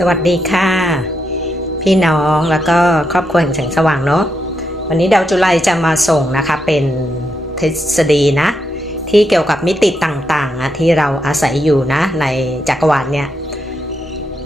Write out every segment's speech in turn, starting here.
สวัสดีค่ะ พี่น้องแล้วก็ครอบครัวแห่งแสงสว่างเนาะวันนี้ดาวจุไลจะมาส่งนะคะเป็นทฤษฎีนะ ที่เกี่ยวกับมิติต่างๆอะที่เราอาศัยอยู่นะในจักรวาลเนี่ย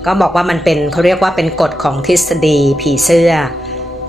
ก็บอกว่ามันเป็นเขาเรียกว่าเป็นกฎของทฤษฎีผีเสื้อ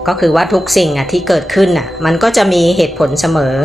ก็คือว่าทุกสิ่งอะที่เกิดขึ้นอะมันก็จะมีเหตุผลเสมอ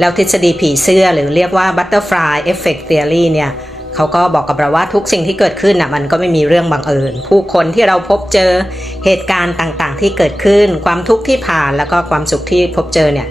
แล้วทฤษฎีผีเสื้อหรือเรียกว่า butterfly effect theory เนี่ย เขาก็บอกกับเราว่าทุกสิ่งที่เกิดขึ้นอะมันก็ไม่มีเรื่องบังเอิญ ผู้คนที่เราพบเจอเหตุการณ์ต่างๆ ที่เกิดขึ้น ความทุกข์ที่ผ่านแล้วก็ความสุขที่พบเจอเนี่ย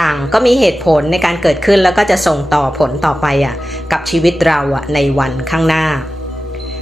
ต่างก็มีเหตุผลในการเกิดขึ้นแล้วก็จะส่งต่อผลต่อไปอะกับชีวิตเราอะในวันข้างหน้า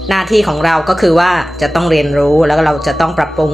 หน้าที่ของเราก็คือว่าจะต้องเรียนรู้แล้วเราจะต้องปรับปรุง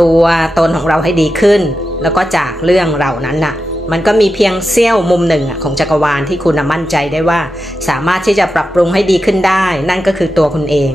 ตัวตนของเราให้ดีขึ้น แล้วก็จากเรื่องเหล่านั้นน่ะ มันก็มีเพียงเสี้ยวมุมหนึ่งของจักรวาลที่คุณมั่นใจได้ว่า สามารถที่จะปรับปรุงให้ดีขึ้นได้ นั่นก็คือตัวคุณเอง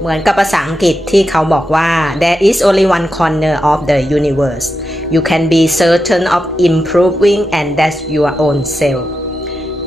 เหมือนกับภาษาอังกฤษที่เขาบอกว่า there is only one corner of the universe you can be certain of improving and that's your own self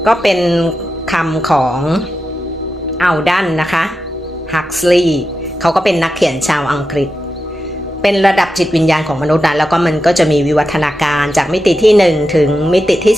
ก็เป็นคำของอัลดันนะคะฮักสลีย์เขาก็เป็นนักเขียนชาวอังกฤษ เป็นระดับจิตวิญญาณของมนุษย์นะแล้วก็มันก็จะมีวิวัฒนาการจากมิติที่ 1 ถึงมิติที่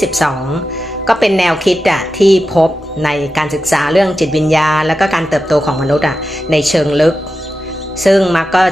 12 ก็เป็นแนวคิดอะที่พบในการศึกษาเรื่องจิตวิญญาณ แล้วก็การเติบโตของมนุษย์อะในเชิงลึก ซึ่งมักก็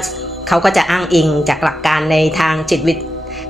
เขาก็จะอ้างอิงจากหลักการในทางจิตวิ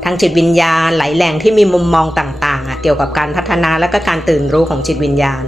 ทางจิตวิญญาณหลายแหล่งที่มีมุมมองต่างๆอะเกี่ยวกับการพัฒนาและก็การตื่นรู้ของจิตวิญญาณ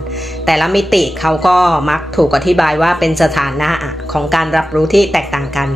แต่ละมิติเขาก็มักถูกอธิบายว่าเป็นสถานะอะของการรับรู้ที่แตกต่างกัน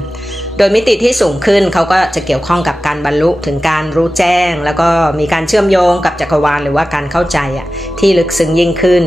โดยมิติที่สูงขึ้นเขาก็จะเกี่ยวข้องกับการบรรลุถึงการรู้แจ้ง แล้วก็มีการเชื่อมโยงกับจักรวาลหรือว่าการเข้าใจอะที่ลึกซึ้งยิ่งขึ้น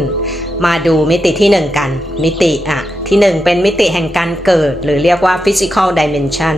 มาดูมิติที่ 1 กัน มิติอะที่ 1 เป็นมิติแห่งการเกิด หรือเรียกว่า physical dimension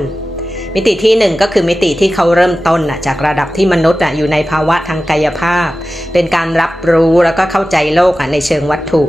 มิติที่ 1 ก็คือมิติที่เขาเริ่มต้นอะจากระดับที่มนุษย์อะอยู่ในภาวะทางกายภาพ เป็นการรับรู้แล้วก็เข้าใจโลกอะในเชิงวัตถุ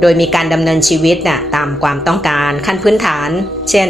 โดยมีการดำเนินชีวิตน่ะตามความต้องการขั้นพื้นฐาน เช่น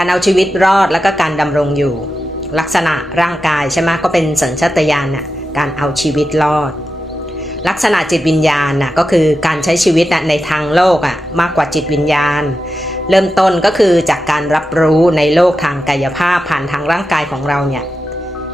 การเอาชีวิตรอดแล้วก็การดำรงอยู่ ลักษณะร่างกายใช่ไหมก็เป็นสัญชาตญาณน่ะการเอาชีวิตรอด ลักษณะจิตวิญญาณน่ะก็คือการใช้ชีวิตน่ะในทางโลกอะมากกว่าจิตวิญญาณ เริ่มต้นก็คือจากการรับรู้ในโลกทางกายภาพผ่านทางร่างกายของเราเนี่ย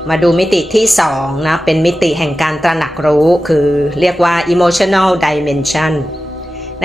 มาดูมิติที่2นะเป็นมิติแห่งการตระหนักรู้คือเรียกว่า emotional dimension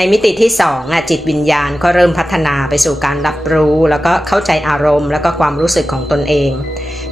ในมิติที่2อะจิตวิญญาณก็เริ่มพัฒนาไปสู่การรับรู้ แล้วก็เข้าใจอารมณ์ แล้วก็ความรู้สึกของตนเอง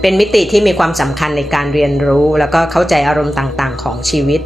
เป็นมิติที่มีความสำคัญในการเรียนรู้ แล้วก็เข้าใจอารมณ์ต่างๆ ของชีวิต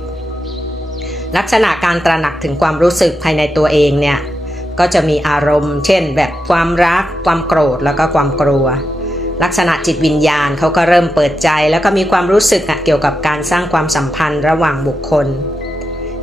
ลักษณะการตระหนักถึงความรู้สึกภายในตัวเองเนี่ยก็จะมีอารมณ์ เช่น แบบความรัก ความโกรธแล้วก็ความกลัว ลักษณะจิตวิญญาณเขาก็เริ่มเปิดใจ แล้วก็มีความรู้สึกเกี่ยวกับการสร้างความสัมพันธ์ระหว่างบุคคล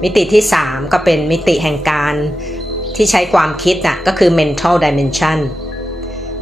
มิติที่ 3 ก็เป็นมิติแห่งการที่ใช้ความคิดน่ะก็คือ mental dimension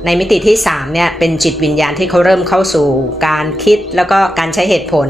ในมิติที่ 3 เนี่ย เป็นจิตวิญญาณที่เขาเริ่มเข้าสู่การคิดแล้วก็การใช้เหตุผล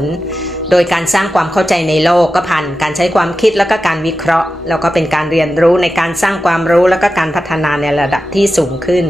โดยการสร้างความเข้าใจในโลกก็ผ่านการใช้ความคิดแล้วก็การวิเคราะห์ แล้วก็เป็นการเรียนรู้ในการสร้างความรู้แล้วก็การพัฒนาในระดับที่สูงขึ้น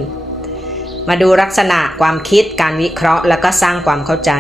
มาดูลักษณะความคิดการวิเคราะห์ แล้วก็สร้างความเข้าใจ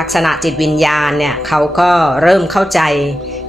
ลักษณะจิตวิญญาณเนี่ยเขาก็เริ่มเข้าใจ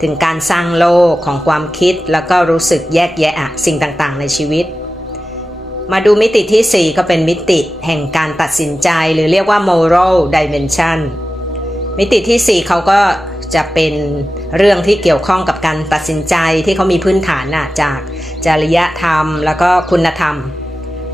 ถึงการสร้างโลกของความคิดแล้วก็รู้สึกแยกแยะสิ่งต่างๆ ในชีวิต มาดูมิติที่ 4 ก็เป็นมิติแห่งการตัดสินใจหรือเรียกว่า moral dimension มิติที่ 4 เขาก็จะเป็นเรื่องที่เกี่ยวข้องกับการตัดสินใจที่เขามีพื้นฐานนะจากจริยธรรม แล้วก็คุณธรรม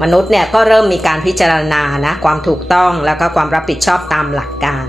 มนุษย์เนี่ยก็เริ่มมีการพิจารณานะความถูกต้องแล้วก็ความรับผิดชอบตามหลักการ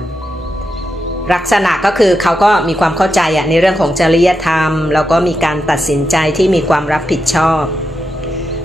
ลักษณะก็คือเขาก็มีความเข้าใจในเรื่องของจริยธรรม แล้วก็มีการตัดสินใจที่มีความรับผิดชอบ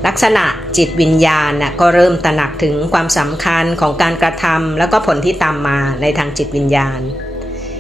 ลักษณะจิตวิญญาณนะก็เริ่มตระหนักถึงความสำคัญของการกระทำแล้วก็ผลที่ตามมาในทางจิตวิญญาณ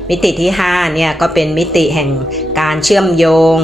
มิติที่5เนี่ยก็เป็นมิติแห่งการเชื่อมโยง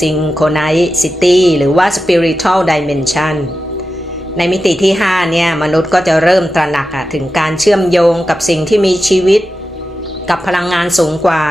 synchronicity หรือว่า spiritual dimension ในมิติที่5เนี่ยมนุษย์ก็จะเริ่มตระหนักถึงการเชื่อมโยงกับสิ่งที่มีชีวิต กับพลังงานสูงกว่า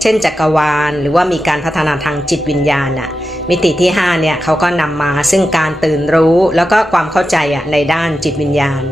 เช่นจักรวาล หรือว่ามีการพัฒนาทางจิตวิญญาณน่ะมิติที่5เนี่ยเขาก็นำมาซึ่งการตื่นรู้แล้วก็ความเข้าใจอะในด้านจิตวิญญาณ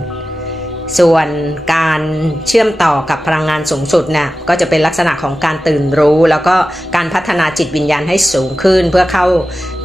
ส่วนการเชื่อมต่อกับพลังงานสูงสุดนี่ยก็จะเป็นลักษณะของการตื่นรู้ แล้วก็การพัฒนาจิตวิญญาณให้สูงขึ้น เพื่อเข้า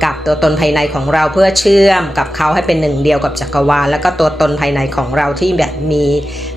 กับตัวตนภายในของเราเพื่อเชื่อมกับเขาให้เป็นหนึ่งเดียวกับจักรวาล แล้วก็ตัวตนภายในของเราที่แบบมี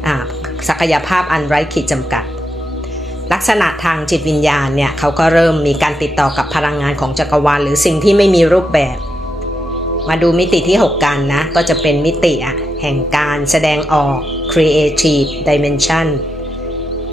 อ่าศักยภาพอันไร้ขีดจำกัด ลักษณะทางจิตวิญญาณเนี่ยเขาก็เริ่มมีการติดต่อกับพลังงานของจักรวาลหรือสิ่งที่ไม่มีรูปแบบ มาดูมิติที่ 6 กันนะ ก็จะเป็นมิติอะแห่งการแสดงออก creative dimension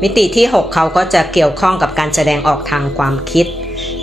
มิติที่ 6 เขาก็จะเกี่ยวข้องกับการแสดงออกทางความคิด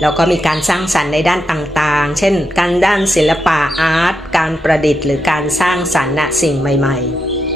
แล้วก็มีการสร้างสรรค์ในด้านต่างๆ เช่น การด้านศิลปะอาร์ต การประดิษฐ์หรือการสร้างสรรค์สิ่งใหม่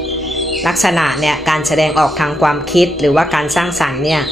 ๆ ลักษณะเนี่ยการแสดงออกทางความคิดหรือว่าการสร้างสรรค์เนี่ย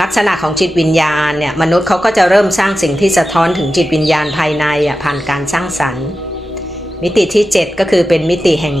ลักษณะของจิตวิญญาณเนี่ยมนุษย์เขาก็จะเริ่มสร้างสิ่งที่สะท้อนถึงจิตวิญญาณภายในอะผ่านการสร้างสรรค์ มิติที่ 7 ก็คือเป็นมิติแห่ง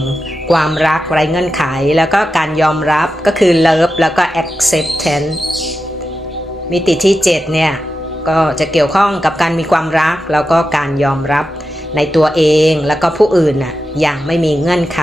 ความรักไร้เงื่อนไข แล้วก็การยอมรับก็คือ love แล้วก็ acceptance มิติที่ 7 เนี่ยก็จะเกี่ยวข้องกับการมีความรักแล้วก็การยอมรับในตัวเองแล้วก็ผู้อื่นน่ะอย่างไม่มีเงื่อนไข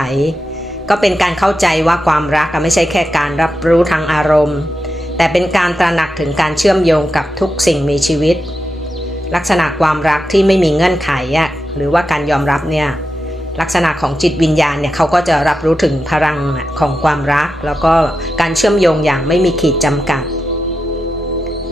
ก็เป็นการเข้าใจว่าความรักไม่ใช่แค่การรับรู้ทางอารมณ์ แต่เป็นการตระหนักถึงการเชื่อมโยงกับทุกสิ่งมีชีวิต ลักษณะความรักที่ไม่มีเงื่อนไขอะหรือว่าการยอมรับเนี่ยลักษณะของจิตวิญญาณเนี่ยเขาก็จะรับรู้ถึงพลังของความรัก แล้วก็การเชื่อมโยงอย่างไม่มีขีดจำกัด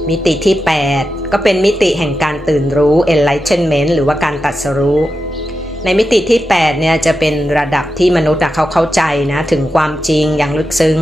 มิติที่ 8 ก็เป็นมิติแห่งการตื่นรู้ enlightenment หรือว่าการตัดสรู้ ในมิติที่ 8 เนี่ยจะเป็นระดับที่มนุษย์เขาเข้าใจนะถึงความจริงอย่างลึกซึ้ง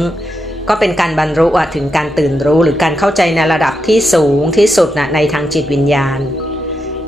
ก็เป็นการบรรลุถึงการตื่นรู้หรือการเข้าใจในระดับที่สูงที่สุดนะในทางจิตวิญญาณ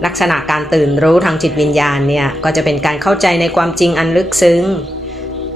ลักษณะการตื่นรู้ทางจิตวิญญาณเนี่ยก็จะเป็นการเข้าใจในความจริงอันลึกซึ้ง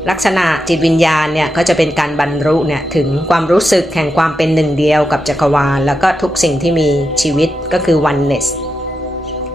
ลักษณะจิตวิญญาณเนี่ยก็จะเป็นการบรรลุเนี่ยถึงความรู้สึกแห่งความเป็นหนึ่งเดียวกับจักรวาล แล้วก็ทุกสิ่งที่มีชีวิตก็คือ oneness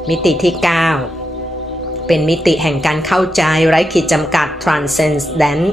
มิติที่ 9 เป็นมิติแห่งการเข้าใจไร้ขีดจำกัด transcendent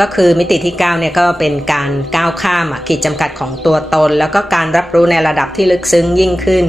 ก็คือมิติที่9เนี่ยก็เป็นการก้าวข้ามขีดจำกัดของตัวตน แล้วก็การรับรู้ในระดับที่ลึกซึ้งยิ่งขึ้น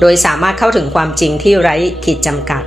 โดยสามารถเข้าถึงความจริงที่ไร้ขีดจำกัด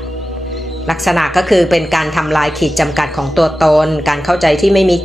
ลักษณะก็คือเป็นการทำลายขีดจำกัดของตัวตน การเข้าใจที่ไม่มี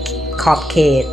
ขอบเขต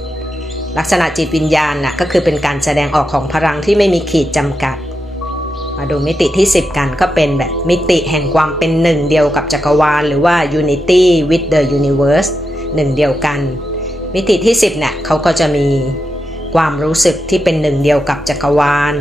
ลักษณะจิตวิญญาณน่ะก็คือเป็นการแสดงออกของพลังที่ไม่มีขีดจำกัด มาดูมิติที่ 10 กันก็เป็นแบบมิติแห่งความเป็นหนึ่งเดียวกับจักรวาล หรือว่า unity with the universe หนึ่งเดียวกัน มิติที่ 10เนี่ยเขาก็จะมีความรู้สึกที่เป็นหนึ่งเดียวกับจักรวาล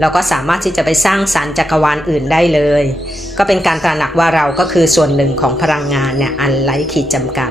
แล้วก็สามารถที่จะไปสร้างสรรค์จักรวาลอื่นได้เลย ก็เป็นการตระหนักว่าเราก็คือส่วนหนึ่งของพลังงานเนี่ยอันไร้ขีดจำกัด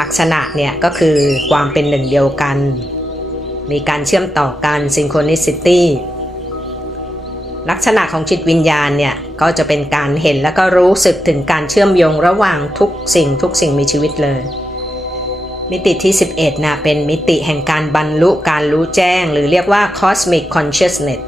ลักษณะเนี่ยก็คือความเป็นหนึ่งเดียวกัน มีการเชื่อมต่อกัน synchronicity ลักษณะของจิตวิญญาณเนี่ยก็จะเป็นการเห็นแล้วก็รู้สึกถึงการเชื่อมโยงระหว่างทุกสิ่งทุกสิ่งมีชีวิตเลย มิติที่ 11นะเป็นมิติแห่งการบรรลุการรู้แจ้ง หรือเรียกว่า cosmic consciousness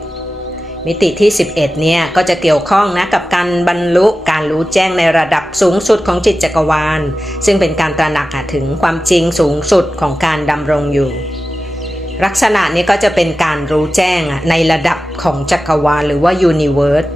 มิติที่ 11 เนี่ยก็จะเกี่ยวข้องนะกับการบรรลุการรู้แจ้งในระดับสูงสุดของจิตจักรวาล ซึ่งเป็นการตระหนักถึงความจริงสูงสุดของการดำรงอยู่ ลักษณะนี้ก็จะเป็นการรู้แจ้งในระดับของจักรวาลหรือว่า universe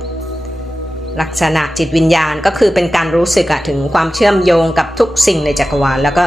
ลักษณะจิตวิญญาณก็คือเป็นการรู้สึกถึงความเชื่อมโยงกับทุกสิ่งในจักรวาล แล้วก็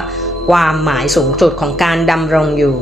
ความหมายสูงสุดของการดำรงอยู่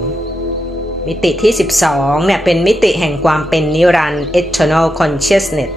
มิติที่ 12เนี่ยเป็นมิติแห่งความเป็นนิรันดร์ eternal consciousness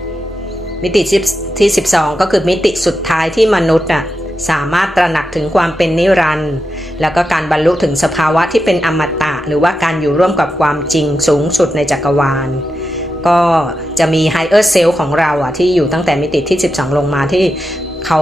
มิติที่ 12 ก็คือมิติสุดท้ายที่มนุษย์อะสามารถตระหนักถึงความเป็นนิรันดร์แล้วก็การบรรลุถึงสภาวะที่เป็นอมตะ หรือว่าการอยู่ร่วมกับความจริงสูงสุดในจักรวาล ก็จะมี higher self ของเราอะที่อยู่ตั้งแต่มิติที่ 12 ลงมาที่ เขา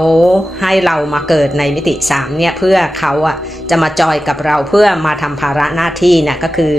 ให้เรามาเกิดในมิติ 3 เนี่ยเพื่อเขาอะจะมาจอยกับเราเพื่อมาทำภาระหน้าที่นี่ยก็คือ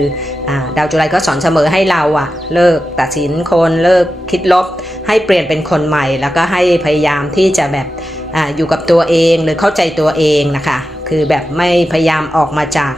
อาดาวจุไลก็สอนเสมอให้เราอะเลิกตัดสินคนเลิกคิดลบ ให้เปลี่ยนเป็นคนใหม่ แล้วก็ให้พยายามที่จะแบบออยู่กับตัวเองหรือเข้าใจตัวเองนะคะ คือแบบไม่พยายามออกมาจาก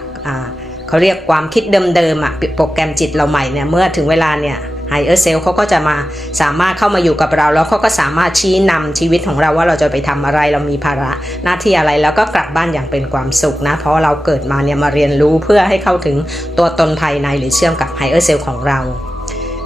เขาเรียกความคิดเดิมๆอะโปรแกรมจิตเราใหม่เนี่ยเมื่อถึงเวลาเนี่ย ไฮเออร์เซลเขาก็จะมาสามารถเข้ามาอยู่กับเรา แล้วเขาก็สามารถชี้นำชีวิตของเราว่าเราจะไปทำอะไรเรามีภาระหน้าที่อะไรแล้วก็กลับบ้านอย่างเป็นความสุขนะ เพราะเราเกิดมาเนี่ยมาเรียนรู้เพื่อให้เข้าถึงตัวตนภายในหรือเชื่อมกับไฮเออร์เซลของเรา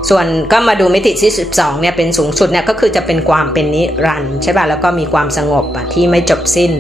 ส่วนก็มาดูมิติที่ 12 เนี่ยเป็นสูงสุดเนี่ยก็คือจะเป็นความเป็นนิรันด์ใช่ป่ะแล้วก็มีความสงบที่ไม่จบสิ้น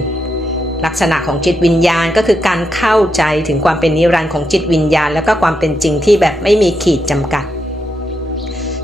ลักษณะของจิตวิญญาณก็คือการเข้าใจถึงความเป็นนิรันดร์ของจิตวิญญาณ แล้วก็ความเป็นจริงที่แบบไม่มีขีดจำกัด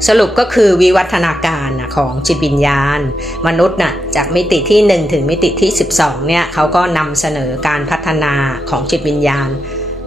สรุปก็คือวิวัฒนาการของจิตวิญญาณ มนุษย์น่ะจากมิติที่ 1 ถึงมิติที่ 12เนี่ยเขาก็นำเสนอการพัฒนาของจิตวิญญาณ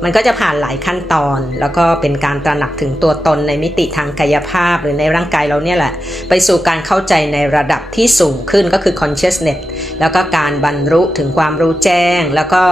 มันก็จะผ่านหลายขั้นตอน แล้วก็เป็นการตระหนักถึงตัวตนในมิติทางกายภาพหรือในร่างกายเราเนี่ยแหละ ไปสู่การเข้าใจในระดับที่สูงขึ้นก็คือ consciousness แล้วก็การบรรลุถึงความรู้แจ้ง แล้วก็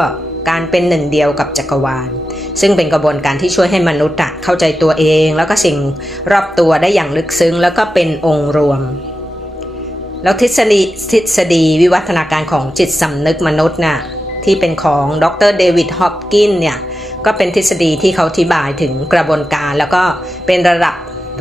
การเป็นหนึ่งเดียวกับจักรวาล ซึ่งเป็นกระบวนการที่ช่วยให้มนุษย์เข้าใจตัวเอง แล้วก็สิ่งรอบตัวได้อย่างลึกซึ้ง แล้วก็เป็นองค์รวม แล้วทฤษฎีทฤษฎีวิวัฒนาการของจิตสำนึกมนุษย์น่ะที่เป็นของดรเดวิดฮอปกินเนี่ยก็เป็นทฤษฎีที่เขาอธิบายถึงกระบวนการ แล้วก็เป็นระดับ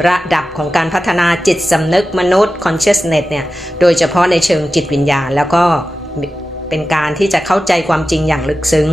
ระดับของการพัฒนาจิตสำนึกมนุษย์ consciousness เนี่ย โดยเฉพาะในเชิงจิตวิญญาณ แล้วก็ เป็นการที่จะเข้าใจความจริงอย่างลึกซึ้ง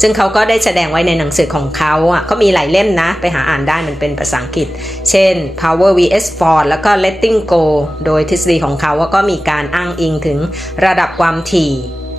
ซึ่งเขาก็ได้แสดงไว้ในหนังสือของเขาอะเขามีหลายเล่มนะ ไปหาอ่านได้มันเป็นภาษาอังกฤษ เช่น Power vs Ford แล้วก็ Letting Go โดยทฤษฎีของเขาว่าก็มีการอ้างอิงถึงระดับความถี่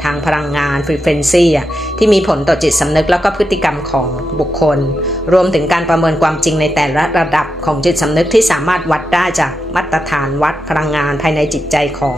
ทางพลังงาน frequency อะที่มีผลต่อจิตสำนึกแล้วก็พฤติกรรมของบุคคล รวมถึงการประเมินความจริงในแต่ละระดับของจิตสำนึกที่สามารถวัดได้จากมาตรฐานวัดพลังงานภายในจิตใจของ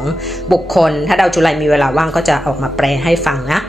บุคคล ถ้าดาวจุลัยมีเวลาว่างก็จะออกมาแปลให้ฟังนะ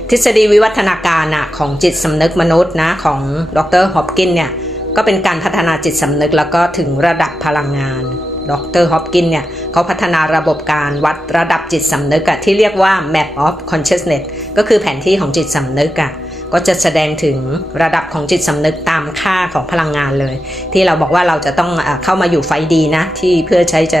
ทฤษฎีวิวัฒนาการนะของจิตสำนึกมนุษย์นะของดรฮอปกินเนี่ยก็เป็นการพัฒนาจิตสำนึกแล้วก็ถึงระดับพลังงาน ดรฮอปกินเนี่ยเขาพัฒนาระบบการวัดระดับจิตสำนึกอะที่เรียกว่า map of consciousness ก็คือแผนที่ของจิตสำนึกอะก็จะแสดงถึงระดับของจิตสำนึกตามค่าของพลังงานเลย ที่เราบอกว่าเราจะต้องเข้ามาอยู่ไฟดีนะ ที่เพื่อใช้จะ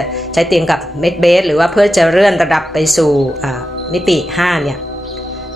ใช้เตียงกับเมดเบสหรือว่าเพื่อจะเลื่อนระดับไปสู่มิติ 5 เนี่ย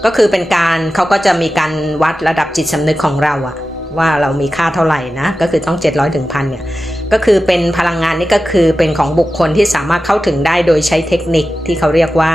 ก็คือเป็นการเขาก็จะมีการวัดระดับจิตสำนึกของเราอะ ว่าเรามีค่าเท่าไหร่นะ ก็คือต้อง 700ถึงพันเนี่ย ก็คือเป็นพลังงานนี่ก็คือเป็นของบุคคลที่สามารถเข้าถึงได้โดยใช้เทคนิคที่เขาเรียกว่า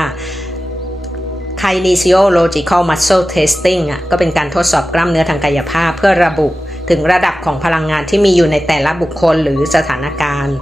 kinesiological muscle testing อะก็เป็นการทดสอบกล้ามเนื้อทางกายภาพ เพื่อระบุถึงระดับของพลังงานที่มีอยู่ในแต่ละบุคคลหรือสถานการณ์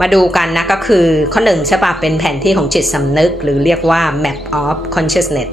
มาดูกันนะก็คือข้อหนึ่งใช่ปะเป็นแผนที่ของจิตสำนึก หรือเรียกว่า map of consciousness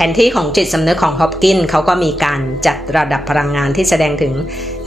แผนที่ของจิตสำนึกของฮอปกินเขาก็มีการจัดระดับพลังงานที่แสดงถึง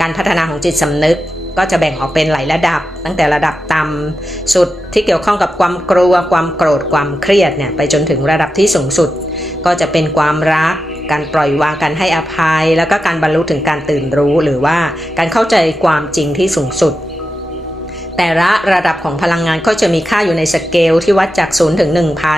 การพัฒนาของจิตสำนึก ก็จะแบ่งออกเป็นหลายระดับ ตั้งแต่ระดับต่ำสุดที่เกี่ยวข้องกับความกลัว ความโกรธความเครียดเนี่ยไปจนถึงระดับที่สูงสุด ก็จะเป็นความรัก การปล่อยวางการให้อภัย แล้วก็การบรรลุถึงการตื่นรู้ หรือว่าการเข้าใจความจริงที่สูงสุด แต่ละระดับของพลังงานก็จะมีค่าอยู่ในสเกลที่วัดจาก 0 ถึง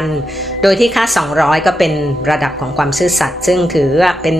1,000 โดยที่ค่า 200 ก็เป็นระดับของความซื่อสัตย์ซึ่งถือว่าเป็น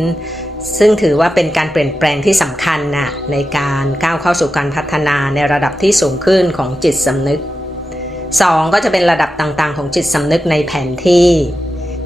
ซึ่งถือว่าเป็นการเปลี่ยนแปลงที่สำคัญนะในการก้าวเข้าสู่การพัฒนาในระดับที่สูงขึ้นของจิตสำนึก 2 ก็จะเป็นระดับต่างๆ ของจิตสำนึกในแผนที่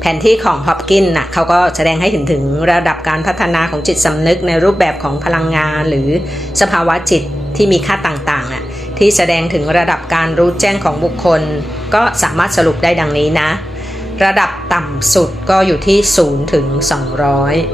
แผนที่ของฮอปกินน่ะเขาก็แสดงให้เห็นถึงระดับการพัฒนาของจิตสำนึกในรูปแบบของพลังงานหรือสภาวะจิตที่มีค่าต่างๆอะ ที่แสดงถึงระดับการรู้แจ้งของบุคคล ก็สามารถสรุปได้ดังนี้นะ ระดับต่ำสุดก็อยู่ที่ 0 ถึง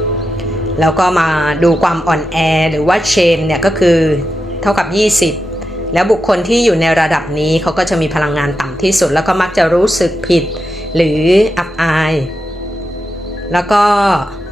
200 แล้วก็มาดูความอ่อนแอหรือว่าเชมเนี่ยก็คือเท่ากับ 20 แล้วบุคคลที่อยู่ในระดับนี้เขาก็จะมีพลังงานต่ำที่สุด แล้วก็มักจะรู้สึกผิดหรืออับอาย แล้วก็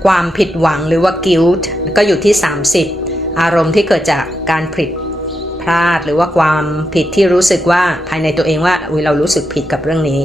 ความผิดหวังหรือว่า guilt ก็อยู่ที่ 30 อารมณ์ที่เกิดจากการผิด พลาดหรือว่าความผิดที่รู้สึกว่าภายในตัวเองว่าอุ้ยเรารู้สึกผิดกับเรื่องนี้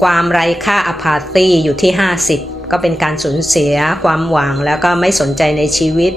ความไร้ค่าอพาตี้อยู่ที่ 50 ก็เป็นการสูญเสียความหวังแล้วก็ไม่สนใจในชีวิต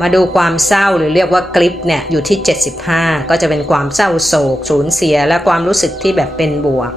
มาดูความเศร้าหรือเรียกว่ากลิปเนี่ยอยู่ที่ 75 ก็จะเป็นความเศร้าโศก สูญเสียและความรู้สึกที่แบบเป็นบวก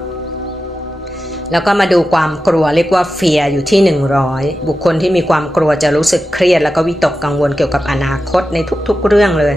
แล้วก็มาดูความกลัวเรียกว่าเฟียอยู่ที่ 100 บุคคลที่มีความกลัวจะรู้สึกเครียด แล้วก็วิตกกังวลเกี่ยวกับอนาคตในทุกๆเรื่องเลย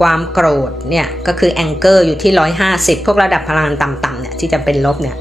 ความโกรธเนี่ยก็คือแองเกอร์อยู่ที่ 150 พวกระดับพลังต่ำๆเนี่ยที่จะเป็นลบเนี่ย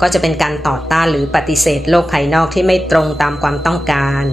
ก็จะเป็นการต่อต้านหรือปฏิเสธโลกภายนอกที่ไม่ตรงตามความต้องการ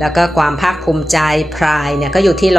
แล้วก็ความภาคภูมิใจพรายเนี่ยก็อยู่ที่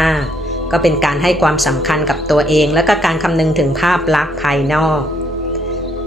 175 ก็เป็นการให้ความสำคัญกับตัวเอง แล้วก็การคำนึงถึงภาพลักษณ์ภายนอก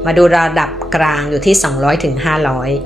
มาดูระดับกลางอยู่ที่ 200ถึง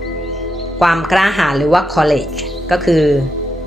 500 ความกล้าหาญหรือว่า college ก็คือ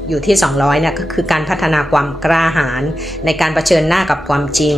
อยู่ที่ 200เนี่ยก็คือการพัฒนาความกล้าหาญในการรเผชิญหน้ากับความจริง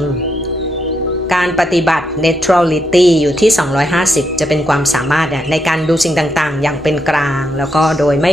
การปฏิบัติ neutrality อยู่ที่ 250 จะเป็นความสามารถเนี่ยในการดูสิ่งต่างๆ อย่างเป็นกลาง แล้วก็โดยไม่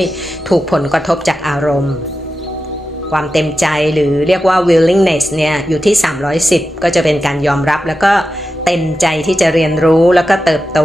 ถูกผลกระทบจากอารมณ์ ความเต็มใจหรือเรียกว่า willingness เนี่ยอยู่ที่ 310 ก็จะเป็นการยอมรับแล้วก็เต็มใจที่จะเรียนรู้แล้วก็เติบโต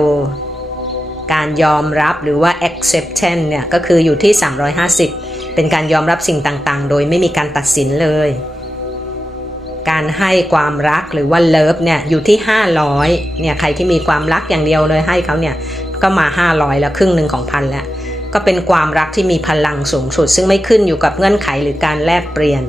การยอมรับหรือว่า acceptance เนี่ยก็คืออยู่ที่ 350 เป็นการยอมรับสิ่งต่างๆ โดยไม่มีการตัดสินเลย การให้ความรักหรือว่าเลิฟเนี่ยอยู่ที่ 500เนี่ยใครที่มีความรักอย่างเดียวเลยให้เขาเนี่ยก็มา 500 แล้วครึ่งหนึ่งของพันแล้ว ก็เป็นความรักที่มีพลังสูงสุด ซึ่งไม่ขึ้นอยู่กับเงื่อนไขหรือการแลกเปลี่ยน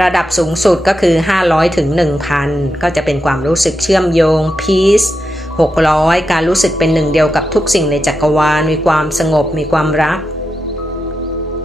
ระดับสูงสุดก็คือ 500ถึง1,000 ก็จะเป็นความรู้สึกเชื่อมโยง peace 600 การรู้สึกเป็นหนึ่งเดียวกับทุกสิ่งในจักรวาล มีความสงบ มีความรัก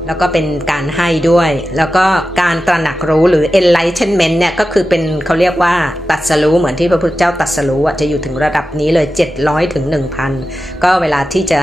แล้วก็เป็นการให้ด้วย แล้วก็การตระหนักรู้หรือ enlightenment เนี่ยก็คือเป็นเขาเรียกว่าตัดสรู้เหมือนที่พระพุทธเจ้าตัดสรู้อะจะอยู่ถึงระดับนี้เลย 700ถึง1,000 ก็เวลาที่จะ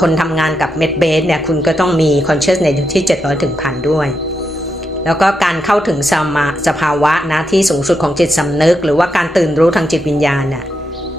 คนทำงานกับเมดเบสเนี่ยคุณก็ต้องมี consciousness อยู่ที่ 700ถึง1,000ด้วย แล้วก็การเข้าถึงสมาสภาวะนะที่สูงสุดของจิตสำนึก หรือว่าการตื่นรู้ทางจิตวิญญาณน่ะ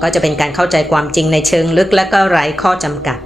ก็จะเป็นการเข้าใจความจริงในเชิงลึกและก็ไร้ข้อจำกัด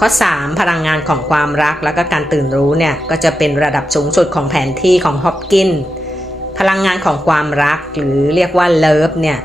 ข้อ 3 พลังงานของความรักแล้วก็การตื่นรู้เนี่ยก็จะเป็นระดับสูงสุดของแผนที่ของฮอปกิน พลังงานของความรักหรือเรียกว่าเลิฟเนี่ย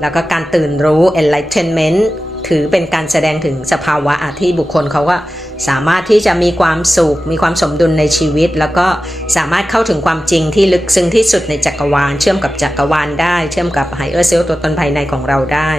แล้วก็การตื่นรู้ enlightenment ถือเป็นการแสดงถึงสภาวะที่บุคคลเขาก็สามารถที่จะมีความสุข มีความสมดุลในชีวิต แล้วก็สามารถเข้าถึงความจริงที่ลึกซึ้งที่สุดในจักรวาล เชื่อมกับจักรวาลได้ เชื่อมกับไฮเออร์เซลตัวตนภายในของเราได้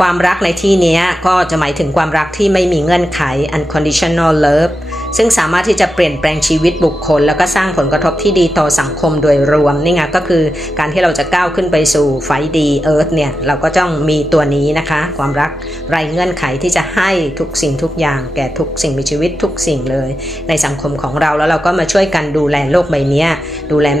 ความรักในที่นี้ก็จะหมายถึงความรักที่ไม่มีเงื่อนไข unconditional love ซึ่งสามารถที่จะเปลี่ยนแปลงชีวิตบุคคล แล้วก็สร้างผลกระทบที่ดีต่อสังคมโดยรวมนี่ไงก็คือการที่เราจะก้าวขึ้นไปสู่ไฟดีเอิร์ธเนี่ยเราก็ต้องมีตัวนี้นะคะ ความรักไรเงื่อนไขที่จะให้ทุกสิ่งทุกอย่าง แก่ทุกสิ่งมีชีวิตทุกสิ่งเลย ในสังคมของเราแล้วเราก็มาช่วยกันดูแลโลกใบนี้ดูแลแ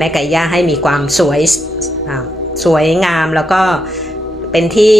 ม่ไก่ย่าให้มีความสวยสวยงามแล้วก็เป็นที่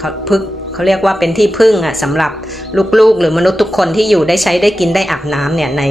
เขาพึกเขาเรียกว่าเป็นที่พึ่งอะสำหรับลูกๆ หรือมนุษย์ทุกคนที่อยู่ได้ใช้ได้กินได้อาบน้ำเนี่ยใน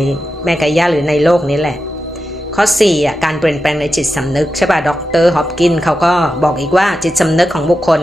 แม่กายาหรือในโลกนี้แหละ ข้อ4อะการเปลี่ยนแปลงในจิตสำนึกใช่ป่ะดรฮอปกินเขาก็บอกอีกว่าจิตสำนึกของบุคคล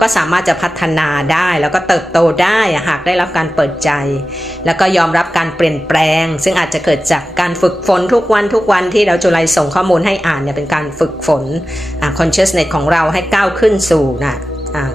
ก็สามารถจะพัฒนาได้ แล้วก็เติบโตได้หากได้รับการเปิดใจ แล้วก็ยอมรับการเปลี่ยนแปลง ซึ่งอาจจะเกิดจากการฝึกฝนทุกวันทุกวันที่เราจุลัยส่งข้อมูลให้อ่านเนี่ยเป็นการฝึกฝนอ่า consciousness ของเราให้ก้าวขึ้นสู่น่ะ อ่า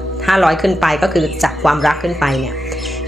500ขึ้นไปก็คือจากความรักขึ้นไปเนี่ย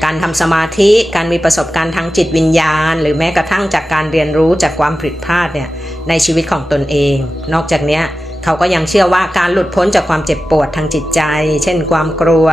การทำสมาธิการมีประสบการณ์ทางจิตวิญญาณ หรือแม้กระทั่งจากการเรียนรู้จากความผิดพลาดเนี่ยในชีวิตของตนเอง นอกจากนี้เขาก็ยังเชื่อว่าการหลุดพ้นจากความเจ็บปวดทางจิตใจ เช่น ความกลัว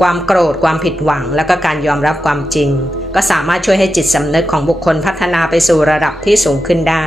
ความโกรธ ความผิดหวัง แล้วก็การยอมรับความจริง ก็สามารถช่วยให้จิตสำนึกของบุคคลพัฒนาไปสู่ระดับที่สูงขึ้นได้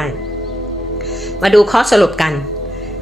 มาดูข้อสรุปกัน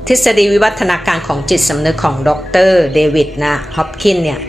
ทฤษฎีวิวัฒนาการของจิตสำนึกของดรเดวิดนะฮอปกินเนี่ย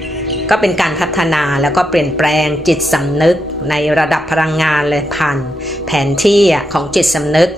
ก็เป็นการพัฒนาแล้วก็เปลี่ยนแปลงจิตสำนึกในระดับพลังงานเลยผ่านแผนที่ของจิตสำนึก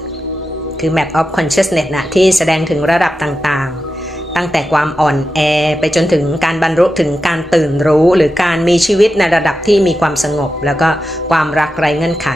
คือ Map of Consciousness นะที่แสดงถึงระดับต่างๆ ตั้งแต่ความอ่อนแอไปจนถึงการบรรลุถึงการตื่นรู้ หรือการมีชีวิตในระดับที่มีความสงบ แล้วก็ความรักไร้เงื่อนไข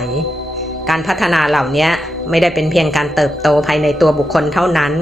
การพัฒนาเหล่านี้ไม่ได้เป็นเพียงการเติบโตภายในตัวบุคคลเท่านั้น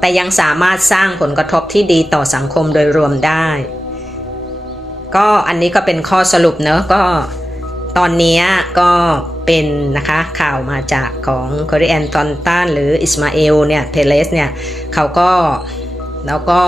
แต่ยังสามารถสร้างผลกระทบที่ดีต่อสังคมโดยรวมได้ ก็อันนี้ก็เป็นข้อสรุปเนอะก็ตอนนี้ก็เป็นนะคะข่าวมาจากของคอริแอนตอนตันหรืออิสมาเอลเนี่ยเทเลสเนี่ยเขาก็แล้วก็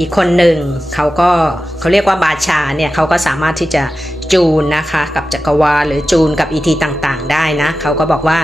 อีกคนหนึ่งเขาก็เขาเรียกว่าบาชาเนี่ยเขาก็สามารถที่จะ จูนนะคะกับจักรวาลหรือจูนกับอีทีต่างๆ ได้นะเขาก็บอกว่า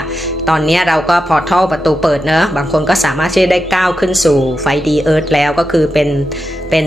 ตอนนี้เราก็พอท่อประตูเปิดเนอะบางคนก็สามารถที่จะได้ก้าวขึ้นสู่ไฟดีเอิร์ธแล้วก็คือเป็นเป็น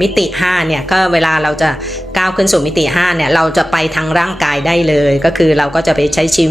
มิติ5เนี่ยก็เวลาเราจะก้าวขึ้นสู่มิติ5เนี่ยเราจะไปทางร่างกายได้เลย ก็คือเราก็จะไปใช้ชี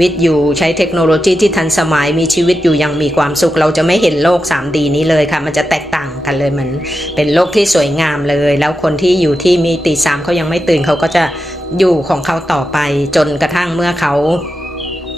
วิตอยู่ใช้เทคโนโลยีที่ทันสมัยมีชีวิตอยู่อยังมีความสุข เราจะไม่เห็นโลก 3D นี้เลยค่ะ มันจะแตกต่างกันเลยเหมือนเป็นโลกที่สวยงามเลย แล้วคนที่อยู่ที่มิติ3เขายังไม่ตื่นเขาก็จะอยู่ของเขาต่อไปจนกระทั่งเมื่อเขา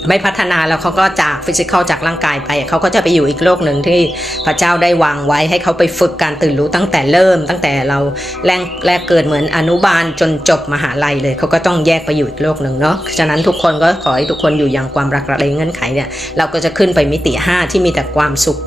ไม่พัฒนาแล้วเขาก็จากฟิสิกอลจากร่างกายไปเขาก็จะไปอยู่อีกโลกหนึ่งที่พระเจ้าได้วางไว้ให้เขาไปฝึกการตื่นรู้ตั้งแต่เริ่ม ตั้งแต่เราแรกแรกเกิดเหมือนอนุบาลจนจบมหาลัยเลยเขาก็ต้องแยกไปอยู่อีกโลกหนึ่งเนาะฉะนั้นทุกคนก็ขอให้ทุกคนอยู่อย่างความรักระไรเงื่อนไขเนี่ยเราก็จะขึ้นไปมิติ 5 ที่มีแต่ความสุข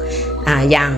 อ่าอย่าง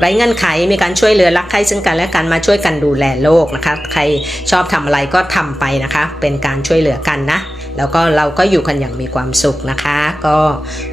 ไร้เงื่อนไขมีการช่วยเหลือรักใคร่ซึ่งกันและกันมาช่วยกันดูแลโลกนะคะ ใครชอบทำอะไรก็ทำไปนะคะ เป็นการช่วยเหลือกันนะ แล้วก็เราก็อยู่กันอย่างมีความสุขนะคะ ก็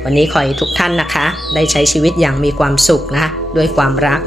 วันนี้ขอให้ทุกท่านนะคะ ได้ใช้ชีวิตอย่างมีความสุขนะด้วยความรัก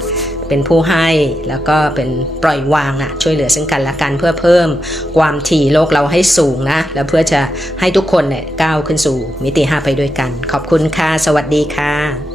เป็นผู้ให้แล้วก็เป็นปล่อยวางอะช่วยเหลือซึ่งกันและกันเพื่อเพิ่มความถี่โลกเราให้สูงนะแล้วเพื่อจะให้ทุกคนเนี่ยก้าวขึ้นสู่มิติ 5 ไปด้วยกัน ขอบคุณค่ะ สวัสดีค่ะ